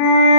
Bye.